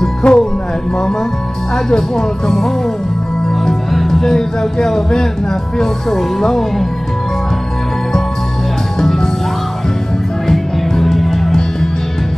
night, Mama. I just want to come home. Days out gallivanting, I feel so alone.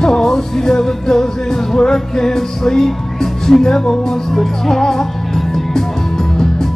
All she ever does is work and sleep. She never wants to talk.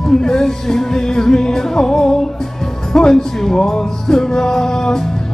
And then she leaves me at home when she wants to rock.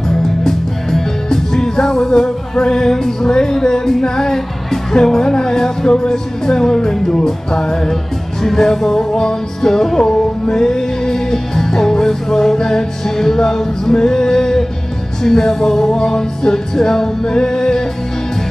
She's out with her friends late at night. And when I ask her where she's been, we're into a fight. She never wants to hold me or whisper that she loves me. She never wants to tell me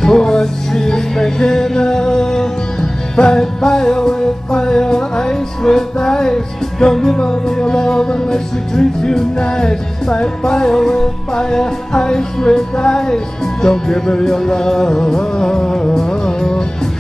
what she's thinking of. Fight fire with fire, ice with ice. Don't give her your love unless she treats you nice. Fight fire with fire, ice with ice. Don't give her your love.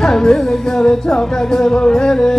I really gotta talk, I gotta out.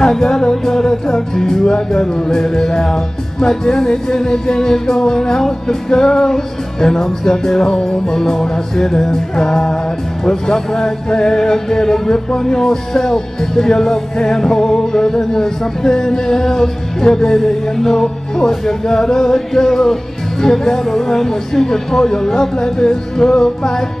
I gotta, gotta talk to you, I gotta let it out. My Jenny, Jenny, Jenny's going out with the girls. And I'm stuck at home alone, I sit and cry. Well, stop right there, get a grip on yourself. If your love can't hold her, then there's something else. Yeah, baby, you know what you gotta do. You gotta learn the secret for your love life is through. Fight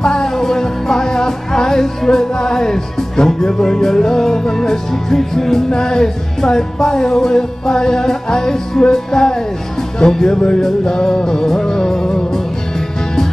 fire with fire, ice with ice. Don't give her your love unless she treats you nice. Fight fire with fire, ice with ice. Don't give her your love.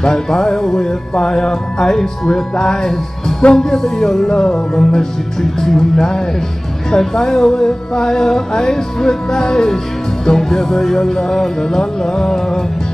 Fight fire with fire, ice with ice. Don't give her your love unless she treats you nice. Fight fire with fire, ice with ice. Don't give her your love, la la la.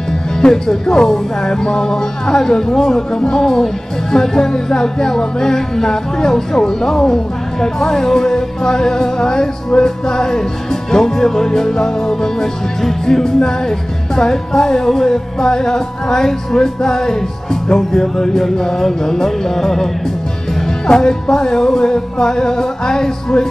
It's a cold night, mama. I just wanna come home. My Jenny's out gallivanting, I feel so alone. Like fire with fire, ice with ice. Don't give her your love unless she treats you nice. Fight fire with fire, ice with ice. Don't give her your love, la la la. Fight fire with fire, ice with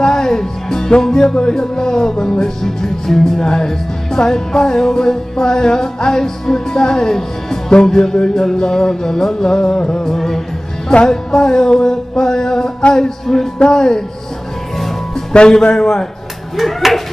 ice. Don't give her your love unless she treats you nice. Fight fire with fire, ice with ice. Don't give her your love, la la la. Fight fire with fire, ice with ice. Thank you very much.